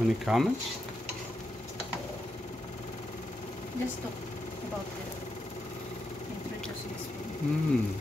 Any comments? Just talk about the introducing. Hmm.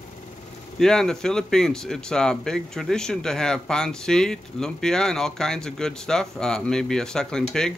Yeah, in the Philippines, it's a big tradition to have pancit, lumpia, and all kinds of good stuff. Uh, maybe a suckling pig.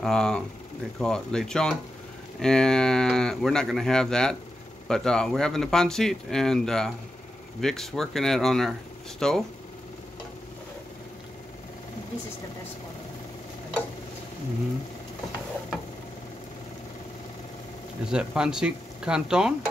Uh, they call it lechon. And we're not going to have that. But uh, we're having the pancit, and uh, Vic's working it on our stove. This is the best one. Mm-hmm. Is that pancit canton?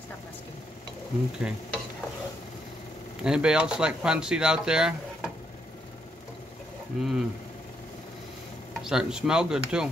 Stop asking. Okay. Anybody else like pancit out there? Mmm. Starting to smell good too.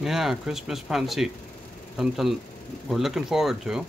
Yeah, Christmas pancit. Something we're looking forward to.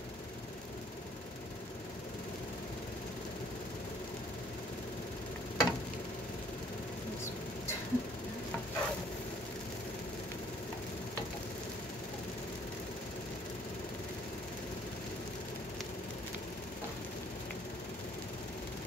Yes.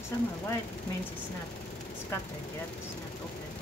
Some are white, it means it's not scattered yet, it's not open.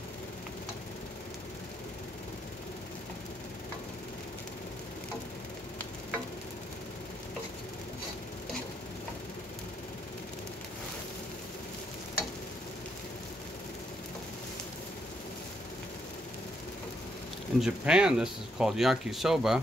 In Japan, this is called yakisoba.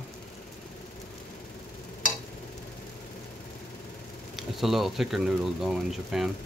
It's a little thicker noodle though in Japan.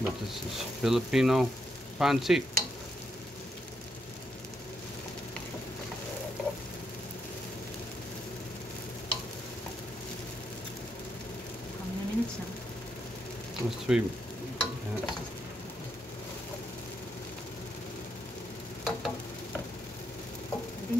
But this is Filipino pancit. How many minutes now? It's three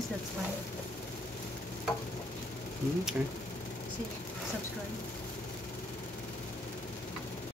That's fine. Mm, okay. See, subscribe.